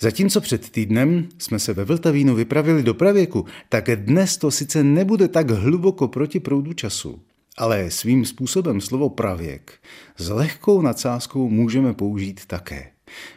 Zatímco před týdnem jsme se ve Vltavínu vypravili do pravěku, tak dnes to sice nebude tak hluboko proti proudu času, ale svým způsobem slovo pravěk s lehkou nadsázkou můžeme použít také.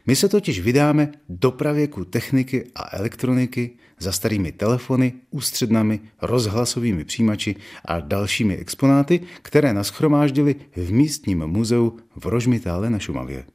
My se totiž vydáme do pravěku techniky a elektroniky za starými telefony, ústřednami, rozhlasovými přijímači a dalšími exponáty, které naschromáždili v místním muzeu v Rožmitále na Šumavě.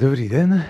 Dobrý den.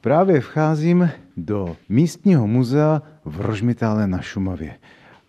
Právě vcházím do místního muzea v Rožmitále na Šumavě.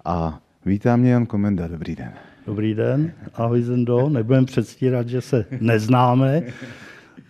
A vítá mě Jan Komenda. Dobrý den. Dobrý den, ahoj Zendo. Nebudem předstírat, že se neznáme.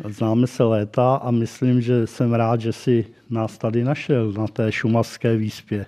Známe se léta a myslím, že jsem rád, že si nás tady našel na té šumavské výspě.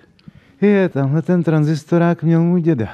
Je, tamhle ten tranzistorák měl můj děda.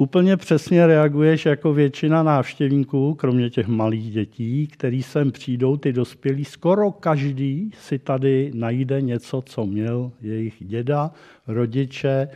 Úplně přesně reaguješ jako většina návštěvníků, kromě těch malých dětí, který sem přijdou, ty dospělí, skoro každý si tady najde něco, co měl jejich děda, rodiče,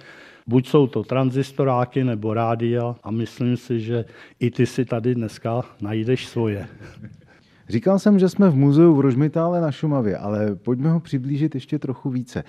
Buď jsou to tranzistoráky nebo rádia a myslím si, že i ty si tady dneska najdeš svoje. Říkal jsem, že jsme v muzeu v Rožmitále na Šumavě, ale pojďme ho přiblížit ještě trochu více.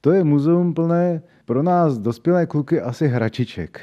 To je muzeum plné pro nás dospělé kluky asi hračiček.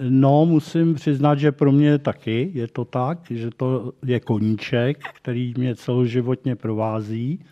No, musím přiznat, že pro mě taky je to tak, že to je koníček, který mě celoživotně provází,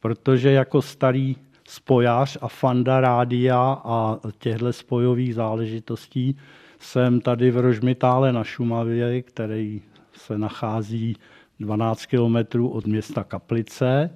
protože jako starý spojař a fanda rádia a těchto spojových záležitostí jsem tady v Rožmitále na Šumavě, který se nachází 12 kilometrů od města Kaplice,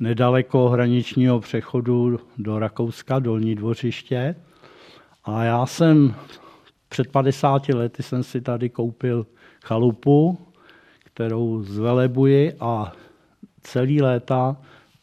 nedaleko hraničního přechodu do Rakouska, Dolní dvořiště. A já jsem před 50 lety jsem si tady koupil chalupu, kterou zvelebuji a celý léta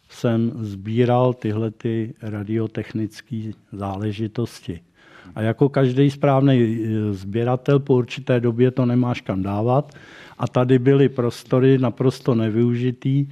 jsem sbíral tyhle ty radiotechnické záležitosti. A jako každý správný eh, sběratel po určité době to nemáš kam dávat. A tady byly prostory naprosto nevyužitý,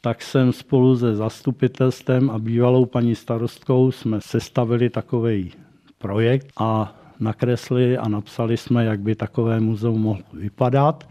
tak jsem spolu se zastupitelstvem a bývalou paní starostkou jsme sestavili takový projekt a nakresli a napsali jsme, jak by takové muzeum mohlo vypadat.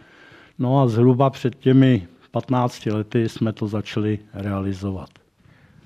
No a zhruba před těmi 15 lety jsme to začali realizovat.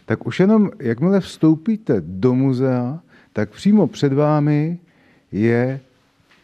Tak už jenom, jakmile vstoupíte do muzea, tak přímo před vámi je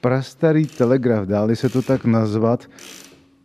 prastarý telegraf, dáli se to tak nazvat.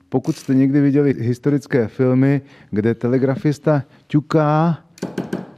Pokud jste někdy viděli historické filmy, kde telegrafista ťuká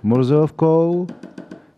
morzovkou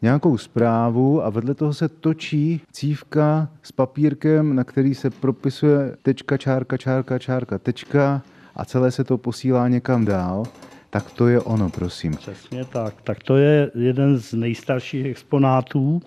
nějakou zprávu a vedle toho se točí cívka s papírkem, na který se propisuje tečka, čárka, čárka, čárka, tečka a celé se to posílá někam dál, tak to je ono, prosím. Přesně tak. Tak to je jeden z nejstarších exponátů.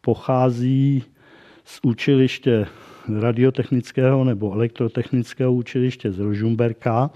Pochází z učiliště radiotechnického nebo elektrotechnického učiliště z Rožumberka.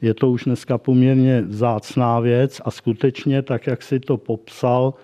Je to už dneska poměrně vzácná věc a skutečně, tak jak si to popsal,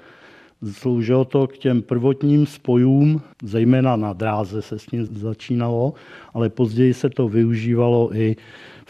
sloužilo to k těm prvotním spojům, zejména na dráze se s tím začínalo, ale později se to využívalo i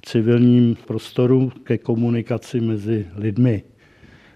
civilním prostoru ke komunikaci mezi lidmi.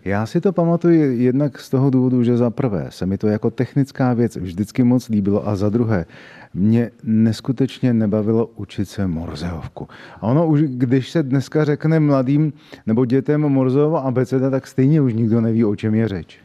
Já si to pamatuju jednak z toho důvodu, že za prvé se mi to jako technická věc vždycky moc líbilo a za druhé mě neskutečně nebavilo učit se morzeovku. A ono už, když se dneska řekne mladým nebo dětem morzeova abeceda, tak stejně už nikdo neví, o čem je řeč.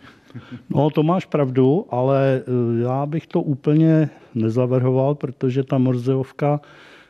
No, to máš pravdu, ale eh, já bych to úplně nezavrhoval, protože ta morzeovka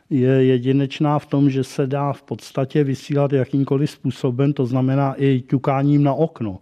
je jedinečná v tom, že se dá v podstatě vysílat jakýmkoliv způsobem, to znamená i ťukáním na okno.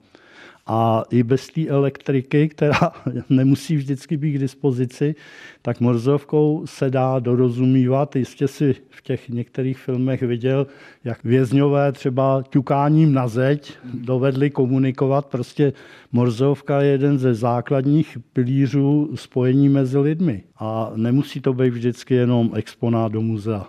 A i bez té elektriky, která nemusí vždycky být k dispozici, tak morzovkou se dá dorozumívat. Jistě si v těch některých filmech viděl, jak vězňové třeba ťukáním na zeď dovedli komunikovat. Prostě morzovka je jeden ze základních pilířů spojení mezi lidmi. A nemusí to být vždycky jenom exponát do muzea.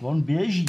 On běží,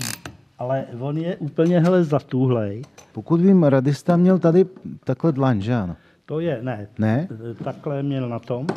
ale on je úplně hele zatuhlej. Pokud vím, radista měl tady takhle dlaň, že ano? To je, ne, Ne? takhle měl na tom,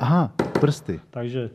Aha, prsty. takže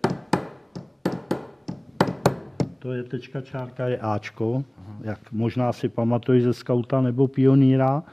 to je tečka čárka, je Ačko, jak možná si pamatuješ ze skauta nebo pioníra.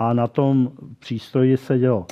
A na tom přístroji sedělo.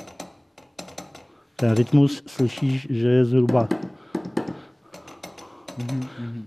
Ten rytmus slyšíš, že je zhruba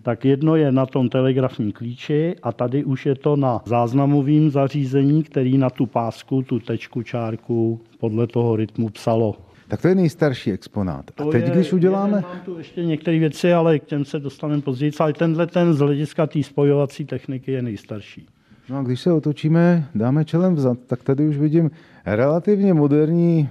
tak jedno je na tom telegrafním klíči a tady už je to na záznamovém zařízení, který na tu pásku, tu tečku, čárku podle toho rytmu psalo. Tak to je nejstarší exponát. A teď, je, když uděláme... jeden, Mám tu ještě některé věci, ale k těm se dostaneme později. Ale tenhle ten z hlediska té spojovací techniky je nejstarší. No a když se otočíme, dáme čelem vzad, tak tady už vidím relativně moderní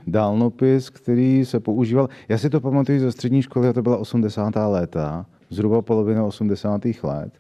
dálnopis, který se používal. Já si to pamatuju ze střední školy, a to byla 80. léta, zhruba polovina 80. let.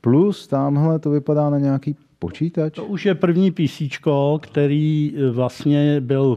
Plus tamhle to vypadá na nějaký počítač. To už je první PC, který eh, vlastně byl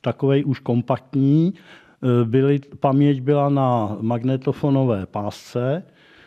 takový už kompaktní. Eh, Byly, paměť byla na magnetofonové pásce.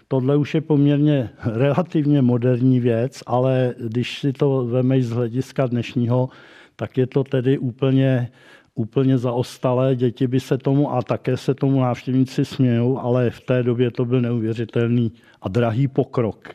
Tohle už je poměrně relativně moderní věc, ale když si to vemeš z hlediska dnešního, tak je to tedy úplně, úplně zaostalé. Děti by se tomu, a také se tomu návštěvníci smějou, ale v té době to byl neuvěřitelný a drahý pokrok.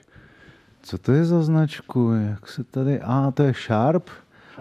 Co to je za značku? Jak se tady... A, to je Sharp.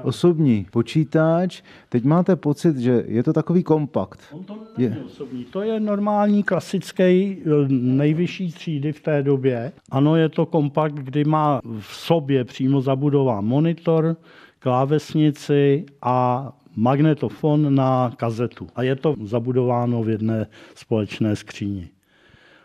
Osobní počítač. Teď máte pocit, že je to takový kompakt. On to není je. osobní. To je normální, klasický, nejvyšší třídy v té době. Ano, je to kompakt, kdy má v sobě přímo zabudován monitor, klávesnici a magnetofon na kazetu. A je to zabudováno v jedné společné skříni.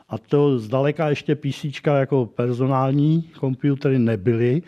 A to zdaleka ještě PC jako personální počítače nebyly.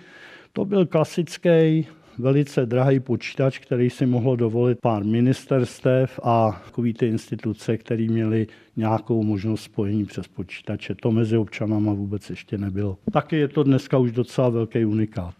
To byl klasický velice drahý počítač, který si mohlo dovolit pár ministerstev a takový ty instituce, které měly nějakou možnost spojení přes počítače. To mezi občanama vůbec ještě nebylo. Taky je to dneska už docela velký unikát.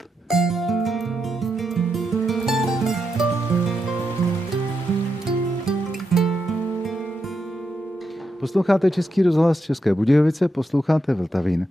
Posloucháte Český rozhlas České Budějovice, posloucháte Vltavín.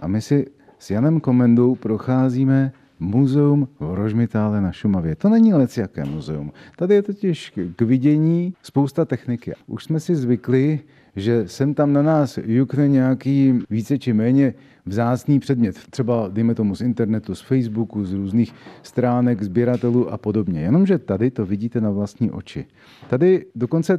A my si s Janem Komendou procházíme muzeum v Rožmitále na Šumavě. To není jaké muzeum. Tady je totiž k vidění spousta techniky. Už jsme si zvykli, že sem tam na nás jukne nějaký více či méně vzácný předmět. Třeba, dejme tomu, z internetu, z Facebooku, z různých stránek, sběratelů a podobně. Jenomže tady to vidíte na vlastní oči. Tady dokonce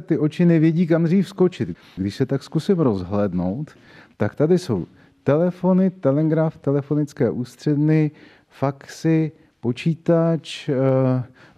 ty oči nevědí, kam dřív skočit. Když se tak zkusím rozhlédnout, tak tady jsou telefony, telegraf, telefonické ústředny, faxy, počítač, eh,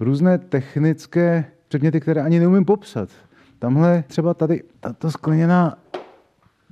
různé technické předměty, které ani neumím popsat. Tamhle třeba tady tato skleněná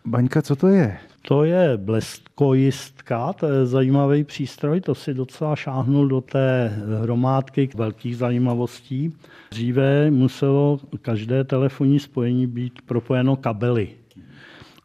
baňka, co to je? To je bleskojistka, to je zajímavý přístroj, to si docela šáhnul do té hromádky velkých zajímavostí. Dříve muselo každé telefonní spojení být propojeno kabely.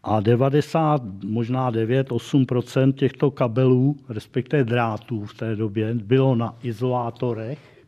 A 90, možná 9, 8% těchto kabelů, respektive drátů v té době, bylo na izolátorech,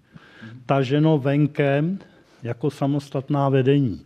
taženo venkem jako samostatná vedení.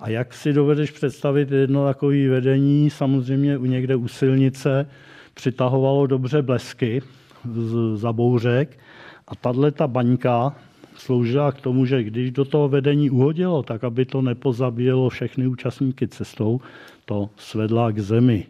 A jak si dovedeš představit jedno takové vedení, samozřejmě u někde u silnice přitahovalo dobře blesky z, za bouřek a tahle ta baňka sloužila k tomu, že když do toho vedení uhodilo, tak aby to nepozabíjelo všechny účastníky cestou, to svedla k zemi.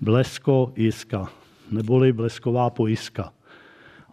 Blesko jiska, neboli blesková pojiska.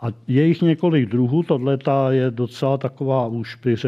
A je jich několik druhů, tohle je docela taková, už bych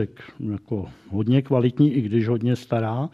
jako hodně kvalitní, i když hodně stará,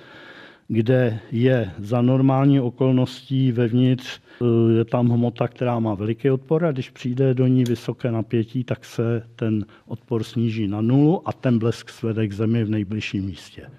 kde je za normální okolností vevnitř, eh, je tam hmota, která má veliký odpor a když přijde do ní vysoké napětí, tak se ten odpor sníží na nulu a ten blesk svede k zemi v nejbližším místě.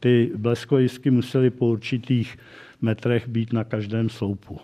Ty bleskojisky musely po určitých metrech být na každém sloupu.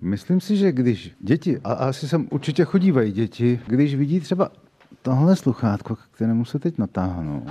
Myslím si, že když děti, a asi sem určitě chodívají děti, když vidí třeba tohle sluchátko, kterému se teď natáhnou,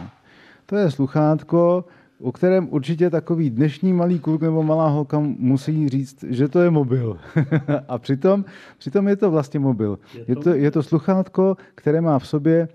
to je sluchátko, o kterém určitě takový dnešní malý kluk nebo malá holka musí říct, že to je mobil. a přitom, přitom je to vlastně mobil. Je to, je to sluchátko, které má v sobě e,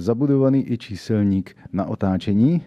zabudovaný i číselník na otáčení.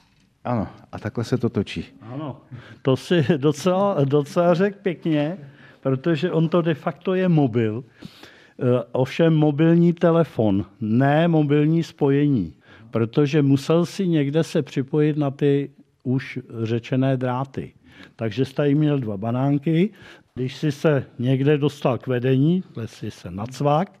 Ano, a takhle se to točí. Ano, to si docela, docela řekl pěkně. protože on to de facto je mobil, eh, ovšem mobilní telefon, ne mobilní spojení, protože musel si někde se připojit na ty už řečené dráty. Takže jste měl dva banánky, když si se někde dostal k vedení, si se nacvák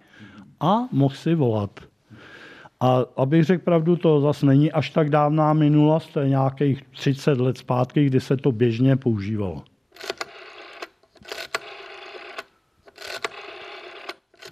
a mohl si volat. A abych řekl pravdu, to zase není až tak dávná minulost, to je nějakých 30 let zpátky, kdy se to běžně používalo.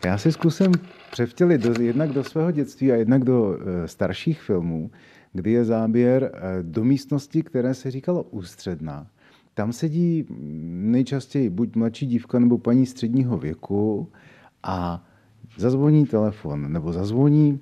Já si zkusím převtělit do, jednak do svého dětství a jednak do e, starších filmů, kdy je záběr e, do místnosti, které se říkalo ústředná. Tam sedí nejčastěji buď mladší dívka nebo paní středního věku a zazvoní telefon nebo zazvoní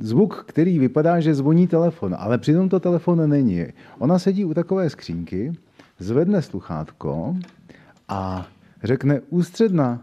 zvuk, který vypadá, že zvoní telefon, ale přitom to telefon není. Ona sedí u takové skřínky, zvedne sluchátko a řekne ústředna.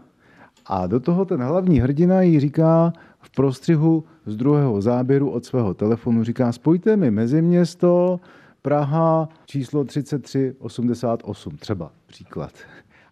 A do toho ten hlavní hrdina jí říká v prostřihu z druhého záběru od svého telefonu, říká spojte mi mezi město, Praha, číslo 3388, třeba příklad.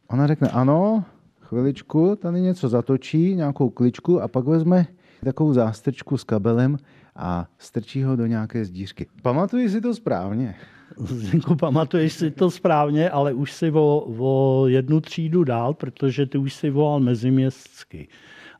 Ona řekne ano, chviličku, tady něco zatočí, nějakou kličku a pak vezme takovou zástrčku s kabelem a strčí ho do nějaké zdířky. Pamatuji si to správně? Zdenku, pamatuješ si to správně, ale už si o, o jednu třídu dál, protože ty už si volal meziměstsky.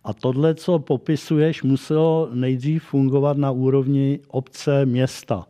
A tohle, co popisuješ, muselo nejdřív fungovat na úrovni obce, města.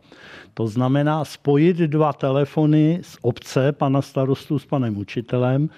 To znamená spojit dva telefony z obce, pana starostu s panem učitelem,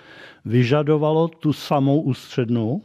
vyžadovalo tu samou ústřednu,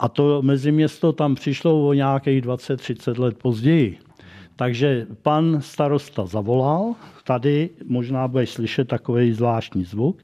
a to meziměsto tam přišlo o nějakých 20-30 let později. Takže pan starosta zavolal, tady možná budeš slyšet takový zvláštní zvuk.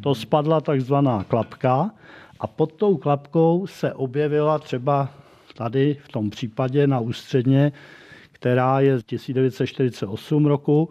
To spadla takzvaná klapka a pod tou klapkou se objevila třeba tady v tom případě na ústředně, která je z 1948 roku,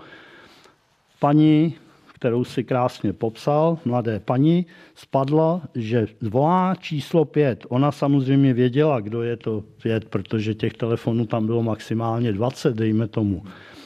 paní kterou si krásně popsal, mladé paní, spadla, že volá číslo pět. Ona samozřejmě věděla, kdo je to pět, protože těch telefonů tam bylo maximálně 20, dejme tomu.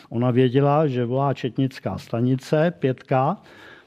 Ona věděla, že volá četnická stanice, pětka,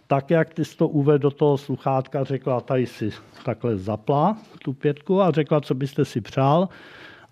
tak, jak ty jsi to uvedl do toho sluchátka, řekla, tady si takhle zapla tu pětku a řekla, co byste si přál.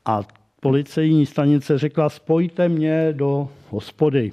A policejní stanice řekla, spojte mě do hospody.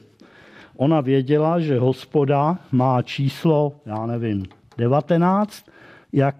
Ona věděla, že hospoda má číslo, já nevím, 19, jak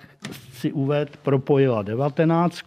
si uved, propojila 19,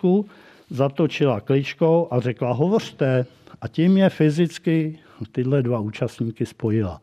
zatočila kličkou a řekla, hovořte. A tím je fyzicky tyhle dva účastníky spojila.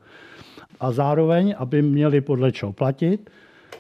A zároveň, aby měli podle čeho platit,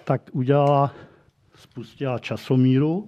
tak udělala, spustila časomíru,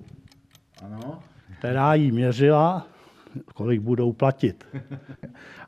ano. která jí měřila kolik budou platit.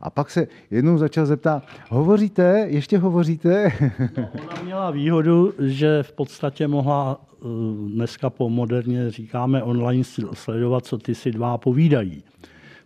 A pak se jednou začal zeptat, hovoříte, ještě hovoříte? No, ona měla výhodu, že v podstatě mohla eh, dneska po moderně říkáme online sledovat, co ty si dva povídají.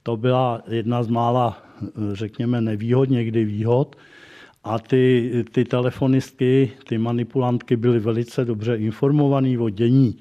To byla jedna z mála, eh, řekněme, nevýhod, někdy výhod. A ty, ty telefonistky, ty manipulantky byly velice dobře informovaný o dění.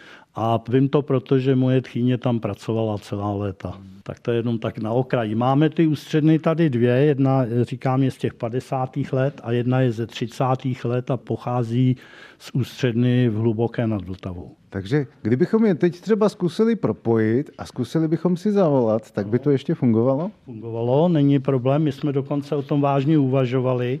A vím to, protože moje tchýně tam pracovala celá léta. Tak to je jenom tak na okraji. Máme ty ústředny tady dvě, jedna říkám je z těch 50. let a jedna je ze 30. let a pochází z ústředny v hluboké nad Vltavou. Takže kdybychom je teď třeba zkusili propojit a zkusili bychom si zavolat, tak by to ještě fungovalo? Fungovalo, není problém. My jsme dokonce o tom vážně uvažovali,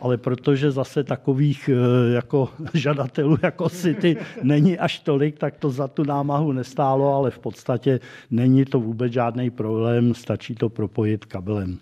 ale protože zase takových eh, jako žadatelů jako si ty není až tolik, tak to za tu námahu nestálo, ale v podstatě není to vůbec žádný problém, stačí to propojit kabelem.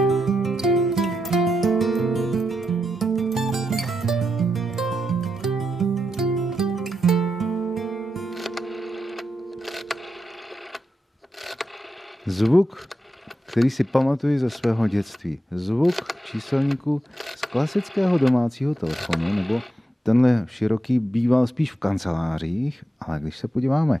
Který si pamatuji ze svého dětství. Zvuk číselníku z klasického domácího telefonu, nebo tenhle široký býval spíš v kancelářích, ale když se podíváme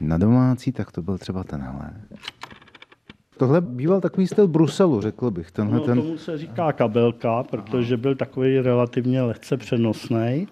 na domácí, tak to byl třeba tenhle. Tohle býval takový styl Bruselu, řekl bych. Tenhle no, ten... tomu se říká kabelka, protože byl takový relativně lehce přenosný.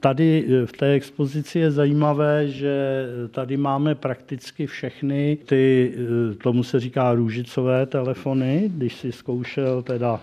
Tady v té expozici je zajímavé, že tady máme prakticky všechny ty, tomu se říká růžicové telefony, když si zkoušel teda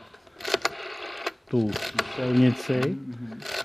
tu silnici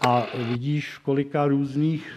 a vidíš, kolika různých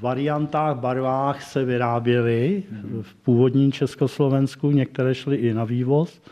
variantách, barvách se vyráběly v původním Československu, některé šly i na vývoz.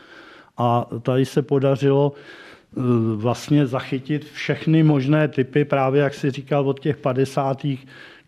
A tady se podařilo eh, vlastně zachytit všechny možné typy, právě jak si říkal, od těch 50.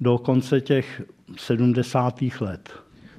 do konce těch 70. let.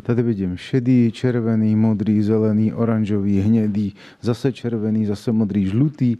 Tady vidím šedý, červený, modrý, zelený, oranžový, hnědý, zase červený, zase modrý, žlutý,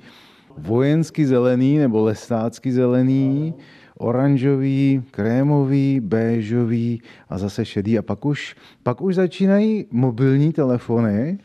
vojenský zelený nebo lestácký zelený, oranžový, krémový, béžový a zase šedý. A pak už, pak už začínají mobilní telefony,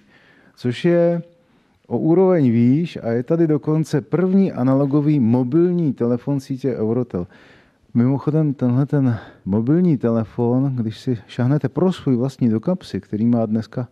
což je o úroveň výš a je tady dokonce první analogový mobilní telefon sítě Eurotel. Mimochodem, tenhle ten mobilní telefon, když si šáhnete pro svůj vlastní do kapsy, který má dneska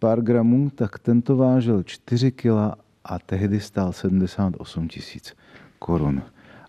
pár gramů, tak tento vážil 4 kg a tehdy stál 78 tisíc korun.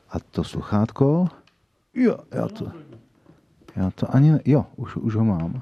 A to sluchátko, jo, já to, já to ani, ne, jo, už, už ho mám.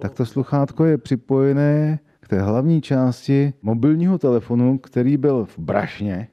Tak to sluchátko je připojené k té hlavní části mobilního telefonu, který byl v brašně,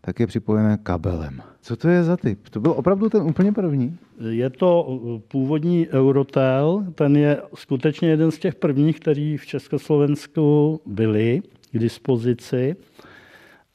tak je připojené kabelem. Co to je za typ? To byl opravdu ten úplně první? Je to uh, původní Eurotel, ten je skutečně jeden z těch prvních, který v Československu byli k dispozici.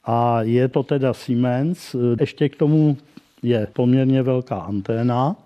A je to teda Siemens. Ještě k tomu je poměrně velká anténa,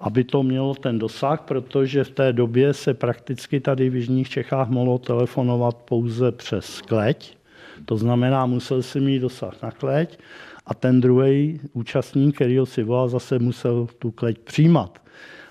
aby to mělo ten dosah, protože v té době se prakticky tady v Jižních Čechách mohlo telefonovat pouze přes kleť. To znamená, musel si mít dosah na kleť a ten druhý účastník, který ho si volal, zase musel tu kleť přijímat.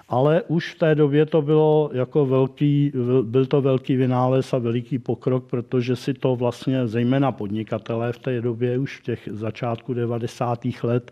Ale už v té době to bylo jako velký, byl to velký vynález a veliký pokrok, protože si to vlastně zejména podnikatelé v té době už v těch začátku 90. let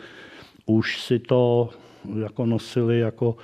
už si to jako nosili jako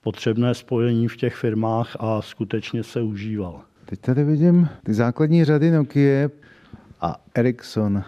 potřebné spojení v těch firmách a skutečně se užíval. Teď tady vidím ty základní řady Nokia a Ericsson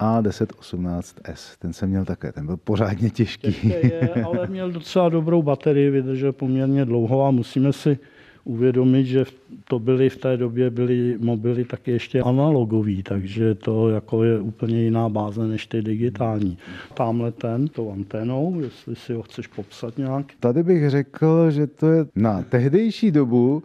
A1018S. Ten jsem měl také, ten byl pořádně těžký. Je, ale měl docela dobrou baterii, vydržel poměrně dlouho a musíme si uvědomit, že to byly v té době byly mobily taky ještě analogový, takže to jako je úplně jiná báze než ty digitální. Tamhle ten, tou anténou, jestli si ho chceš popsat nějak. Tady bych řekl, že to je na tehdejší dobu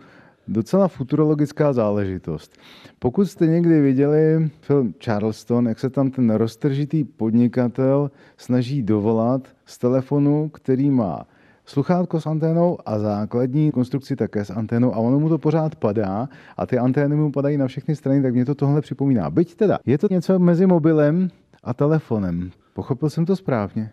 docela futurologická záležitost. Pokud jste někdy viděli film Charleston, jak se tam ten roztržitý podnikatel snaží dovolat z telefonu, který má sluchátko s anténou a základní konstrukci také s anténou a ono mu to pořád padá a ty antény mu padají na všechny strany, tak mě to tohle připomíná. Byť teda, je to něco mezi mobilem a telefonem. Pochopil jsem to správně?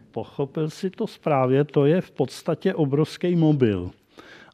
Pochopil si to správně, to je v podstatě obrovský mobil.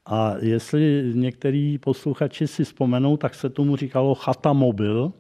A jestli některý posluchači si vzpomenou, tak se tomu říkalo chata mobil.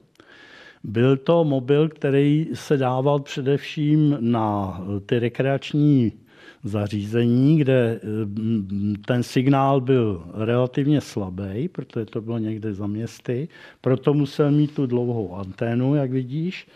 Byl to mobil, který se dával především na ty rekreační zařízení, kde mm, ten signál byl relativně slabý, protože to bylo někde za městy, proto musel mít tu dlouhou anténu, jak vidíš.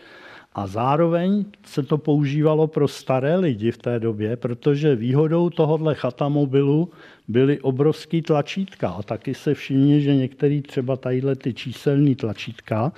A zároveň se to používalo pro staré lidi v té době, protože výhodou tohohle chatamobilu byly obrovský tlačítka. A taky se všimni, že některé třeba tadyhle ty číselné tlačítka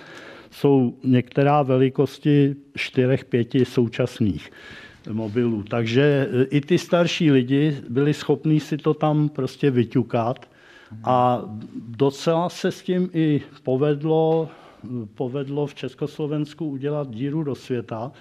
jsou některá velikosti 4-5 současných mobilů. Takže e, i ty starší lidi byli schopní si to tam prostě vyťukat a docela se s tím i povedlo, povedlo v Československu udělat díru do světa,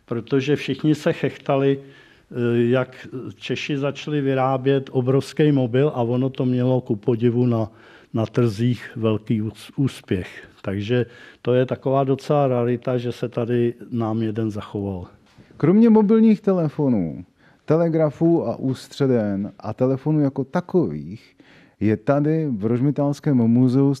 protože všichni se chechtali, e, jak Češi začali vyrábět obrovský mobil a ono to mělo ku podivu na, na trzích velký úspěch. Takže to je taková docela rarita, že se tady nám jeden zachoval. Kromě mobilních telefonů, telegrafů a ústředen a telefonů jako takových, je tady v Rožmitálském muzeu z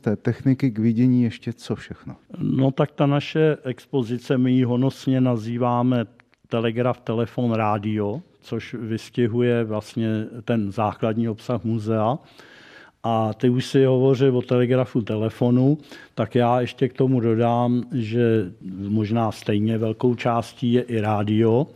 té techniky k vidění ještě co všechno? No tak ta naše expozice, my ji honosně nazýváme telegraf, telefon, rádio, což vystihuje vlastně ten základní obsah muzea. A ty už si hovořil o telegrafu telefonu, tak já ještě k tomu dodám, že možná stejně velkou částí je i rádio,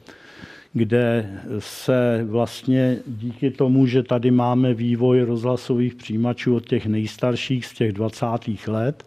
kde se vlastně díky tomu, že tady máme vývoj rozhlasových přijímačů od těch nejstarších z těch 20. let,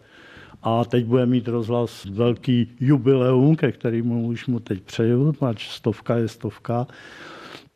a teď bude mít rozhlas velký jubileum, ke kterému už mu teď přeju, ať stovka je stovka.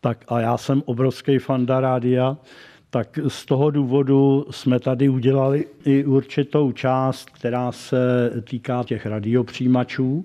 Tak a já jsem obrovský fanda rádia, tak z toho důvodu jsme tady udělali i určitou část, která se týká těch radiopřijímačů,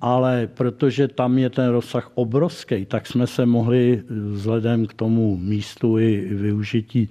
ale protože tam je ten rozsah obrovský, tak jsme se mohli vzhledem k tomu místu i využití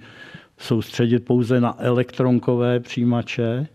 soustředit pouze na elektronkové přijímače.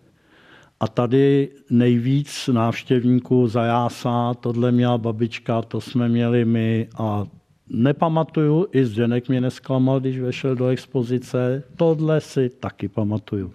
A tady nejvíc návštěvníků zajásá, tohle měla babička, to jsme měli my a nepamatuju, i Zdenek mě nesklamal, když vešel do expozice, tohle si taky pamatuju.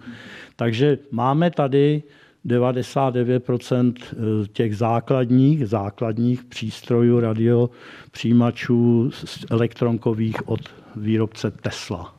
Takže máme tady 99% eh, těch základních, základních přístrojů radiopřijímačů elektronkových od výrobce Tesla.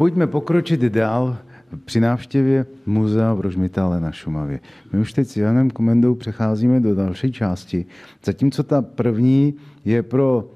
Pojďme pokročit dál při návštěvě muzea v Rožmitále na Šumavě. My už teď s Janem Komendou přecházíme do další části. Zatímco ta první je pro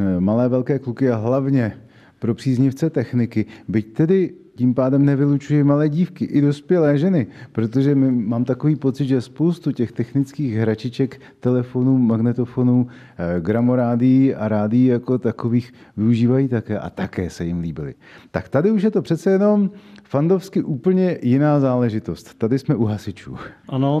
malé velké kluky a hlavně pro příznivce techniky, byť tedy tím pádem nevylučuje malé dívky i dospělé ženy, protože mám takový pocit, že spoustu těch technických hračiček, telefonů, magnetofonů, eh, gramorádí a rádí jako takových využívají také a také se jim líbily. Tak tady už je to přece jenom fandovsky úplně jiná záležitost. Tady jsme u hasičů. Ano,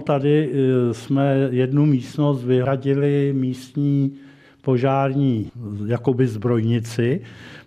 tady eh, jsme jednu místnost vyhradili místní požární jakoby zbrojnici,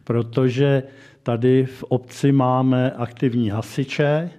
protože Tady v obci máme aktivní hasiče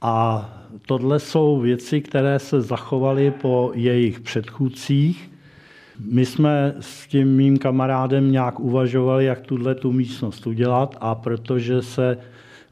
a tohle jsou věci, které se zachovaly po jejich předchůdcích. My jsme s tím mým kamarádem nějak uvažovali, jak tuhle tu místnost udělat a protože se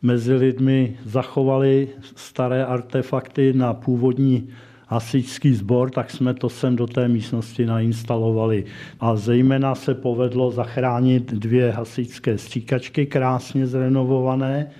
mezi lidmi zachovaly staré artefakty na původní hasičský sbor, tak jsme to sem do té místnosti nainstalovali. A zejména se povedlo zachránit dvě hasičské stříkačky, krásně zrenovované.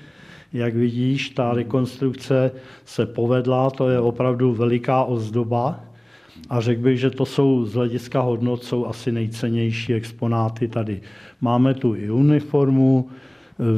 Jak vidíš, ta rekonstrukce se povedla, to je opravdu veliká ozdoba. A řekl bych, že to jsou z hlediska hodnot jsou asi nejcennější exponáty tady. Máme tu i uniformu,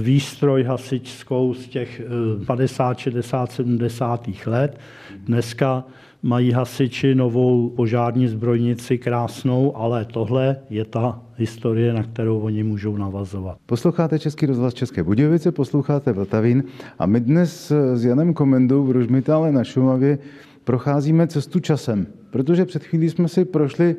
výstroj hasičskou z těch 50, 60, 70. let. Dneska mají hasiči novou požární zbrojnici krásnou, ale tohle je ta historie, na kterou oni můžou navazovat. Posloucháte Český rozhlas České Budějovice, posloucháte Vltavín a my dnes s Janem Komendou v Rožmitále na Šumavě procházíme cestu časem, protože před chvílí jsme si prošli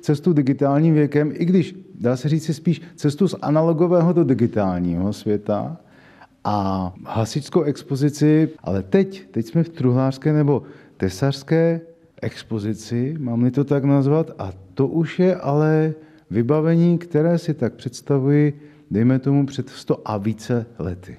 cestu digitálním věkem, i když dá se říct si spíš cestu z analogového do digitálního světa a hasičskou expozici, ale teď, teď jsme v truhlářské nebo tesařské expozici, mám-li to tak nazvat, a to už je ale vybavení, které si tak představuji, dejme tomu před 100 a více lety.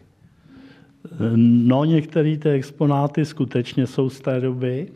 No, některé ty exponáty skutečně jsou z té doby.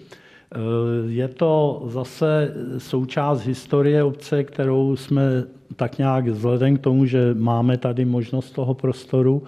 Je to zase součást historie obce, kterou jsme tak nějak vzhledem k tomu, že máme tady možnost toho prostoru,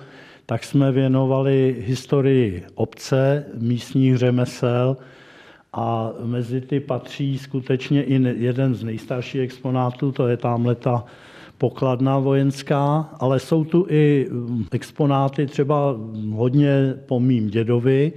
tak jsme věnovali historii obce, místních řemesel, a mezi ty patří skutečně i jeden z nejstarších exponátů, to je tamhle ta pokladna vojenská, ale jsou tu i mm, exponáty třeba hodně po mým dědovi,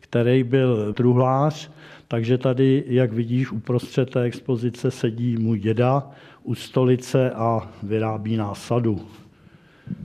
který byl truhlář, takže tady, jak vidíš, uprostřed té expozice sedí můj děda u stolice a vyrábí násadu.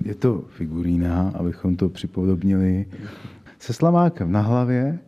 Je to figurína, abychom to připodobnili. Se slamákem na hlavě,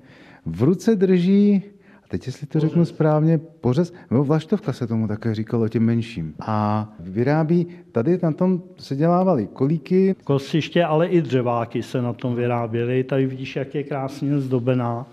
v ruce drží teď jestli to řeknu správně, pořez, nebo vlaštovka se tomu také říkalo těm menším. A vyrábí, tady na tom se dělávaly kolíky. Kosiště, ale i dřeváky se na tom vyráběly. Tady vidíš, jak je krásně zdobená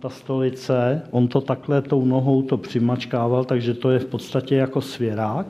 ta stolice. On to takhle tou nohou to přimačkával, takže to je v podstatě jako svěrák.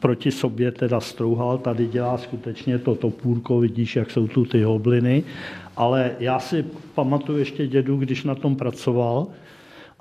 Proti sobě teda strouhal, tady dělá skutečně to topůrko, vidíš, jak jsou tu ty hobliny ale já si pamatuju ještě dědu, když na tom pracoval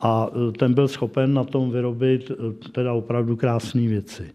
a e, ten byl schopen na tom vyrobit e, teda opravdu krásné věci.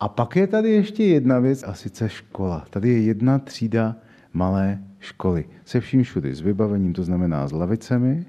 A pak je tady ještě jedna věc, a sice škola. Tady je jedna třída malé školy. Se vším všudy, s vybavením, to znamená s lavicemi,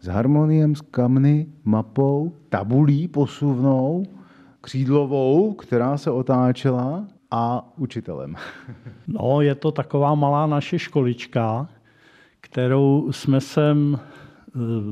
s harmoniem, s kamny, mapou, tabulí posuvnou, křídlovou, která se otáčela a učitelem. No, je to taková malá naše školička, kterou jsme sem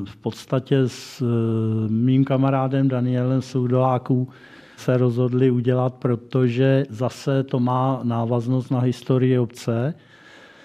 v podstatě s eh, mým kamarádem Danielem Soudoláků se rozhodli udělat, protože zase to má návaznost na historii obce.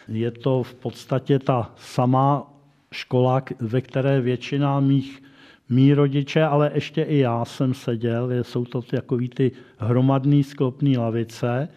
Je to v podstatě ta samá škola, ve které většina mých mý rodiče, ale ještě i já jsem seděl. Jsou to takový ty hromadný sklopný lavice.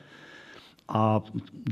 A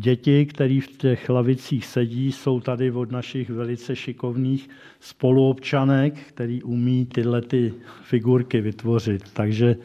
děti, které v těch lavicích sedí, jsou tady od našich velice šikovných spoluobčanek, který umí tyhle ty figurky vytvořit. Takže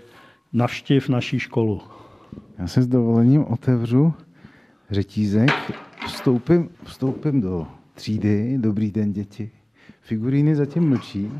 navštiv naší školu. Já se s dovolením otevřu řetízek, vstoupím, vstoupím do třídy. Dobrý den, děti. Figuríny zatím mlčí,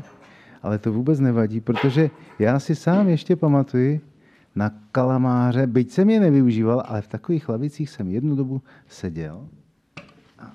ale to vůbec nevadí, protože já si sám ještě pamatuji na kalamáře, byť jsem je nevyužíval, ale v takových lavicích jsem jednu dobu seděl. A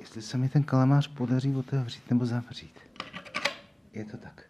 jestli se mi ten kalamář podaří otevřít nebo zavřít. Je to tak.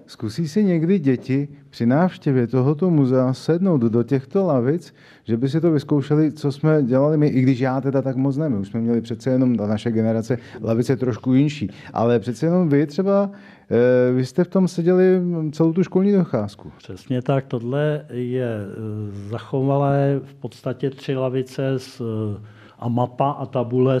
Zkusí si někdy děti při návštěvě tohoto muzea sednout do těchto lavic, že by si to vyzkoušeli, co jsme dělali my, i když já teda tak moc ne. My už jsme měli přece jenom na naše generace lavice trošku jinší. Ale přece jenom vy třeba, eh, vy jste v tom seděli celou tu školní docházku. Přesně tak, tohle je eh, zachovalé v podstatě tři lavice s eh, a mapa a tabule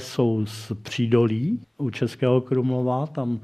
jsou z přídolí u Českého Krumlova, tam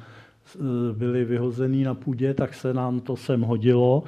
Eh, byly vyhozený na půdě, tak se nám to sem hodilo.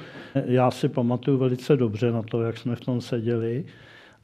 Já si pamatuju velice dobře na to, jak jsme v tom seděli.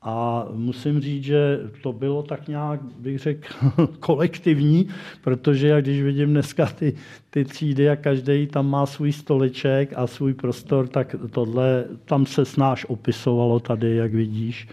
A musím říct, že to bylo tak nějak, bych řekl, kolektivní, protože jak když vidím dneska ty, ty třídy a každý tam má svůj stoleček a svůj prostor, tak tohle tam se snáš opisovalo tady, jak vidíš.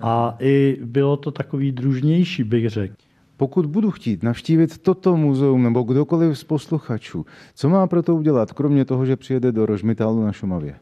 A i bylo to takový družnější, bych řekl. Pokud budu chtít navštívit toto muzeum nebo kdokoliv z posluchačů, co má pro to udělat, kromě toho, že přijede do Rožmitálu na Šumavě?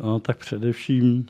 No, tak především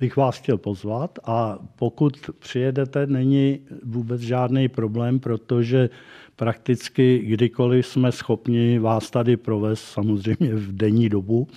bych vás chtěl pozvat a pokud přijedete, není vůbec žádný problém, protože prakticky kdykoliv jsme schopni vás tady provést, samozřejmě v denní dobu,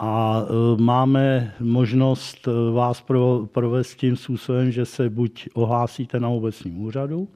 a e, máme možnost e, vás provést tím způsobem, že se buď ohlásíte na obecním úřadu,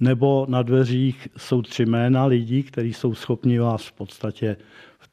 nebo na dveřích jsou tři jména lidí, kteří jsou schopni vás v podstatě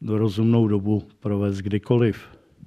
v rozumnou dobu provést kdykoliv.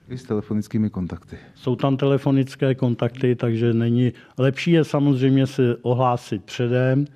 I s telefonickými kontakty. Jsou tam telefonické kontakty, takže není... Lepší je samozřejmě se ohlásit předem,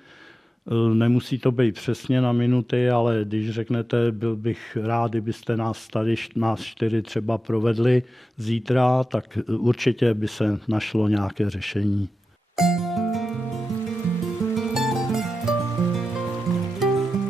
nemusí to být přesně na minuty, ale když řeknete, byl bych rád, kdybyste nás tady, nás čtyři třeba provedli zítra, tak určitě by se našlo nějaké řešení.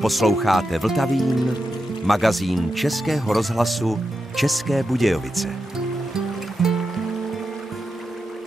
Posloucháte Vltavín, magazín Českého rozhlasu České Budějovice.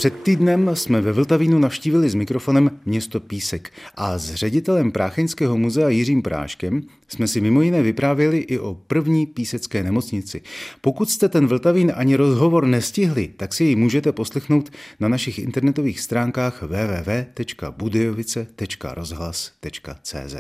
Před týdnem jsme ve Vltavínu navštívili s mikrofonem město Písek a s ředitelem Prácheňského muzea Jiřím Práškem jsme si mimo jiné vyprávěli i o první písecké nemocnici. Pokud jste ten Vltavín ani rozhovor nestihli, tak si ji můžete poslechnout na našich internetových stránkách www.budejovice.rozhlas.cz.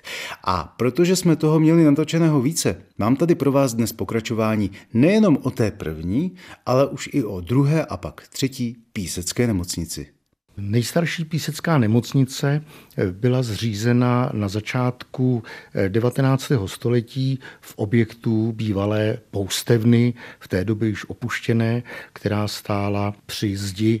A protože jsme toho měli natočeného více, mám tady pro vás dnes pokračování nejenom o té první, ale už i o druhé a pak třetí písecké nemocnici. Nejstarší písecká nemocnice byla zřízena na začátku 19. Eh, století v objektu bývalé poustevny, v té době již opuštěné, která stála při zdi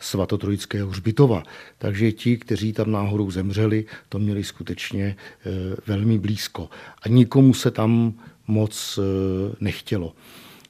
svatotrojického hřbitova. Takže ti, kteří tam náhodou zemřeli, to měli skutečně eh, velmi blízko. A nikomu se tam moc eh, nechtělo.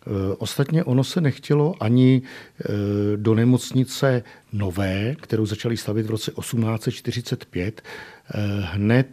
Eh, ostatně ono se nechtělo ani eh, do nemocnice nové, kterou začali stavit v roce 1845, eh, hned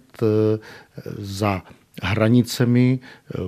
za hranicemi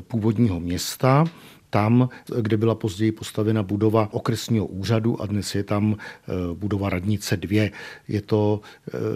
původního města. tam, kde byla později postavena budova okresního úřadu a dnes je tam budova radnice 2. Je to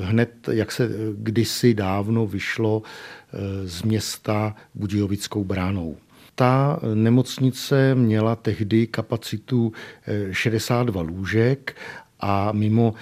hned, jak se kdysi dávno vyšlo z města Budějovickou bránou. Ta nemocnice měla tehdy kapacitu 62 lůžek a mimo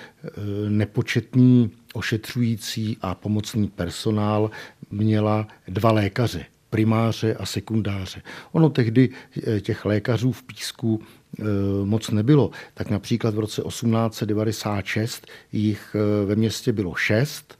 nepočetný ošetřující a pomocný personál měla dva lékaře, primáře a sekundáře. Ono tehdy eh, těch lékařů v Písku eh, moc nebylo. Tak například v roce 1896 jich eh, ve městě bylo šest.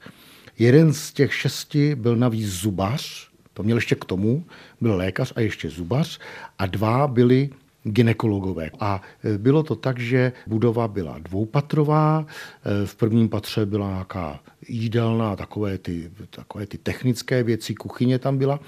Jeden z těch šesti byl navíc zubař, to měl ještě k tomu, byl lékař a ještě zubař, a dva byli ginekologové. A e, bylo to tak, že budova byla dvoupatrová, e, v prvním patře byla nějaká jídelná, takové ty, takové ty technické věci, kuchyně tam byla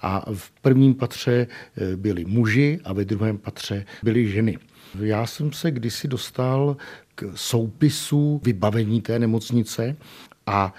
a v prvním patře e, byli muži a ve druhém patře byly ženy. Já jsem se kdysi dostal k soupisu vybavení té nemocnice a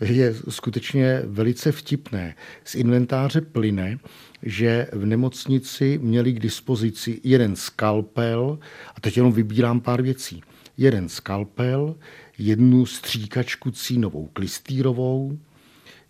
je skutečně velice vtipné. Z inventáře plyne, že v nemocnici měli k dispozici jeden skalpel, a teď jenom vybírám pár věcí, jeden skalpel, jednu stříkačku cínovou klistýrovou,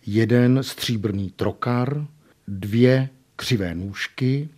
jeden stříbrný trokar, dvě křivé nůžky,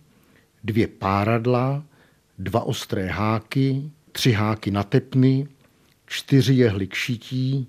dvě páradla, dva ostré háky, tři háky na tepny, čtyři jehly k šití,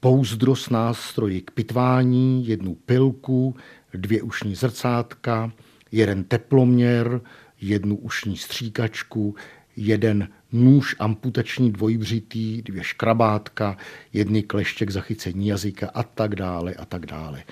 pouzdro s nástroji k pitvání, jednu pilku, dvě ušní zrcátka, jeden teploměr, jednu ušní stříkačku, jeden nůž amputační dvojbřitý, dvě škrabátka, jedny kleště k zachycení jazyka a tak dále a tak dále.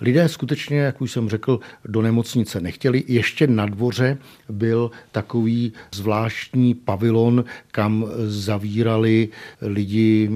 Lidé skutečně, jak už jsem řekl, do nemocnice nechtěli. Ještě na dvoře byl takový zvláštní pavilon, kam zavírali lidi,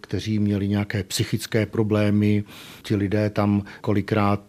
kteří měli nějaké psychické problémy. Ti lidé tam kolikrát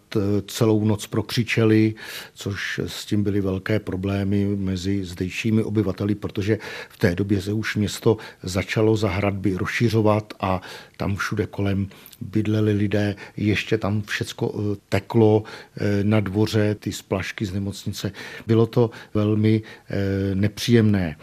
celou noc prokřičeli, což s tím byly velké problémy mezi zdejšími obyvateli, protože v té době se už město začalo za hradby rozšiřovat a tam všude kolem bydleli lidé, ještě tam všecko eh, teklo eh, na dvoře, ty splašky z nemocnice. Bylo to velmi eh, nepříjemné.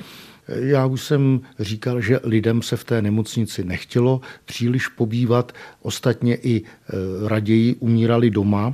Já už jsem říkal, že lidem se v té nemocnici nechtělo příliš pobývat, ostatně i raději umírali doma.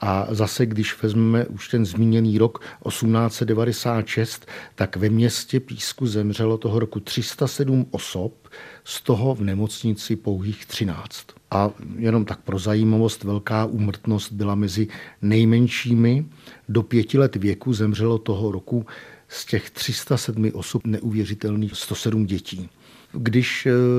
A zase, když vezmeme už ten zmíněný rok 1896, tak ve městě Písku zemřelo toho roku 307 osob, z toho v nemocnici pouhých 13. A jenom tak pro zajímavost, velká úmrtnost byla mezi nejmenšími. Do pěti let věku zemřelo toho roku z těch 307 osob neuvěřitelných 107 dětí. Když eh,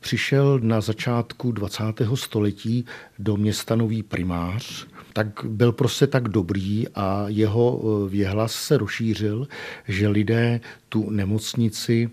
přišel na začátku 20. století do města nový primář, tak byl prostě tak dobrý a jeho eh, věhlas se rozšířil, že lidé tu nemocnici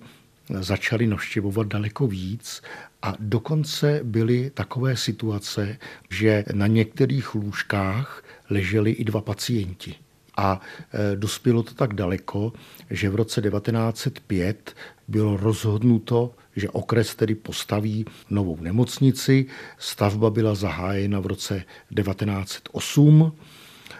začali navštěvovat daleko víc a dokonce byly takové situace, že na některých lůžkách leželi i dva pacienti. A e, dospělo to tak daleko, že v roce 1905 bylo rozhodnuto, že okres tedy postaví novou nemocnici. Stavba byla zahájena v roce 1908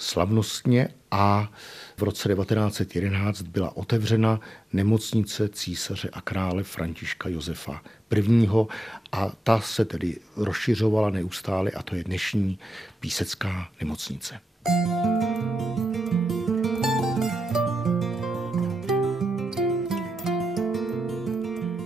slavnostně a v roce 1911 byla otevřena nemocnice císaře a krále Františka Josefa I. a ta se tedy rozšiřovala neustále a to je dnešní písecká nemocnice.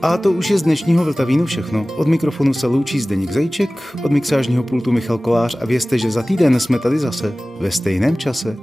A to už je z dnešního Vltavínu všechno. Od mikrofonu se loučí Zdeněk Zajíček, od mixážního pultu Michal Kolář a vězte, že za týden jsme tady zase ve stejném čase.